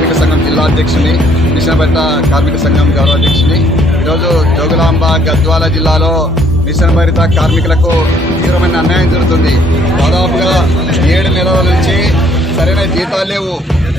కార్మిక సంఘం జిల్లా అధ్యక్షుని మిషన్పేట కార్మిక సంఘం గౌరవ అధ్యక్షుని. ఈరోజు జోగులాంబ గద్వాల జిల్లాలో మిషన్ భరిత కార్మికులకు తీవ్రమైన అన్యాయం జరుగుతుంది. దాదాపుగా ఏడు నెలల నుంచి సరైన జీతాలు లేవు.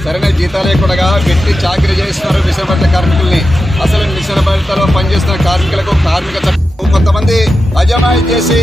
సరైన జీతాలు లేకుండా పెట్టి చాకరీ చేస్తున్నారు మిషన్ భరిత కార్మికుల్ని. అసలు మిషన్ భరితలో పనిచేస్తున్న కార్మికులకు కార్మిక కొంతమంది అజమాయి చేసి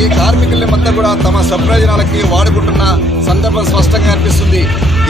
ఈ కార్మికుల్ని మొత్తం కూడా తమ సప్రయోజనాలకి వాడుకుంటున్న సందర్భం స్పష్టంగా అనిపిస్తుంది.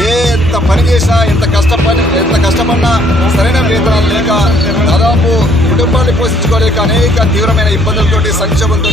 ఏ ఎంత పని చేసినా ఎంత కష్టపడి ఎంత కష్టపడినా సరైన వేతనాలు లేక దాదాపు కుటుంబాన్ని పోషించుకోలేక అనేక తీవ్రమైన ఇబ్బందులతోటి సంక్షోభంతో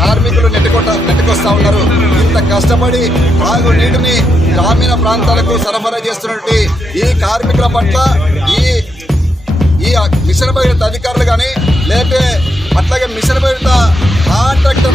కార్మికులు నెట్టుకొట్ట నెట్టుకొస్తా ఉన్నారు. ఇంత కష్టపడి తాగు నీటిని గ్రామీణ ప్రాంతాలకు సరఫరా చేస్తున్నటువంటి ఈ కార్మికుల పట్ల ఈ ఈ మిషన్ భగీరథ అధికారులు కానీ లేకపోతే అట్లాగే మిషన్ భగీరథ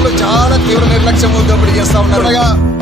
వాళ్ళు చాలా తీవ్ర నిర్లక్ష్యం దోపిడీ చేస్తా ఉన్నారు.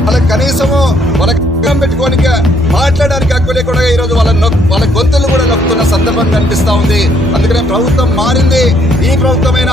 వాళ్ళకి కనీసము వాళ్ళ పెట్టుకోని పెట్టుకోనికి మాట్లాడడానికి హక్కు లేకుండా ఈరోజు వాళ్ళ నొక్ వాళ్ళ గొంతులు కూడా నొక్కుతున్న సందర్భం కనిపిస్తా ఉంది. అందుకనే ప్రభుత్వం మారింది. ఈ ప్రభుత్వమైన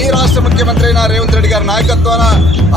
ఈ రాష్ట్ర ముఖ్యమంత్రి అయిన రేవంత్ రెడ్డి గారి నాయకత్వాన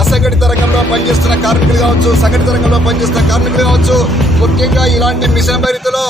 అసంఘటిత రంగంలో పనిచేస్తున్న కార్మికులు కావచ్చు సంఘటిత రంగంలో పనిచేస్తున్న కార్మికులు కావచ్చు ముఖ్యంగా ఇలాంటి మిషన్ భరితలో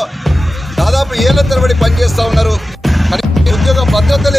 దాదాపు ఏళ్ళ తరబడి పనిచేస్తూ ఉన్నారు.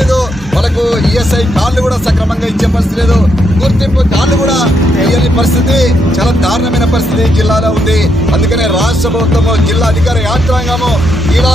లేదు. వాళ్ళకు ఈఎస్ఐ కార్డులు కూడా సక్రమంగా ఇచ్చే పరిస్థితి లేదు. గుర్తింపు కార్డులు కూడా ఇవ్వని పరిస్థితి చాలా దారుణమైన పరిస్థితి జిల్లాలో ఉంది. అందుకనే రాష్ట్ర ప్రభుత్వము జిల్లా అధికార యాంత్రాంగము ఇలా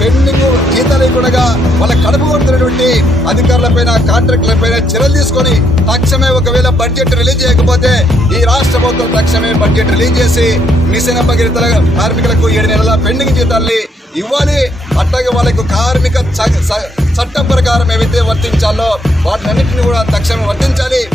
పెండింగ్ జీతాలు కూడా వాళ్ళ కడుపు కొడుతున్నటువంటి అధికారులపైన కాంట్రాక్టులపైన చర్యలు తీసుకొని తక్షణమే ఒకవేళ బడ్జెట్ రిలీజ్ చేయకపోతే ఈ రాష్ట్ర ప్రభుత్వం తక్షణమే బడ్జెట్ రిలీజ్ చేసి మిషన్ అప్పగిరితల కార్మికులకు ఏడు నెలల పెండింగ్ జీతాల్ని ఇవ్వాలి. అట్లాగే వాళ్ళకు కార్మిక చ- చట్టం ప్రకారం ఏవైతే వర్తించాలో వాటినన్నింటినీ కూడా తక్షణం వర్తించాలి.